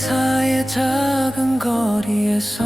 가사의 작은 거리에서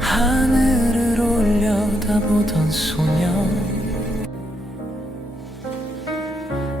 하늘을 올려다보던 소녀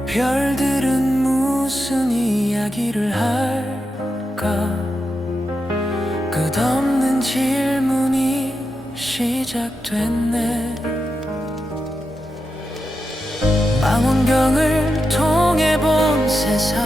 별들은 무슨 이야기를 할까? 끝없는 질문이 시작됐네 세상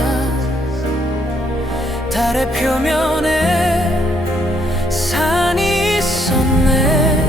달의 표면에 산이 있었네.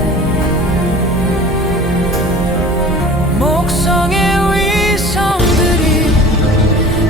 목성의 위성들이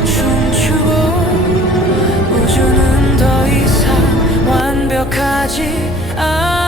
춤추고 우주는 더 이상 완벽하지 않았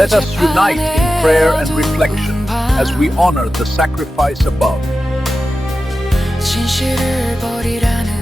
Let us unite in prayer and reflection as we honor the sacrifice above. 진실을 버리라는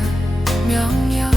명령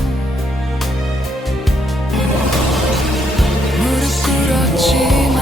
무릎 꿇었지만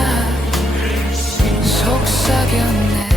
속삭였네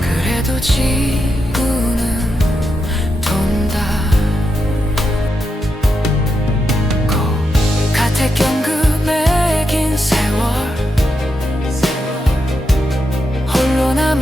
그래도 지구는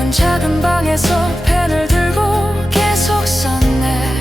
남은 작은 방에서 펜을 들고 계속 썼네.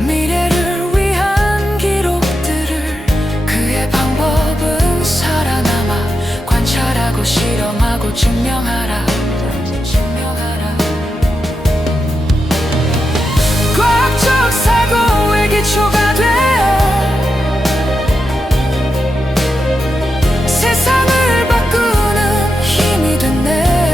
미래를 위한 기록들을 그의 방법은 살아남아 관찰하고 실험하고 증명하라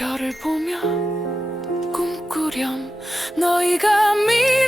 별을 보며 꿈꾸렴. 너희가 미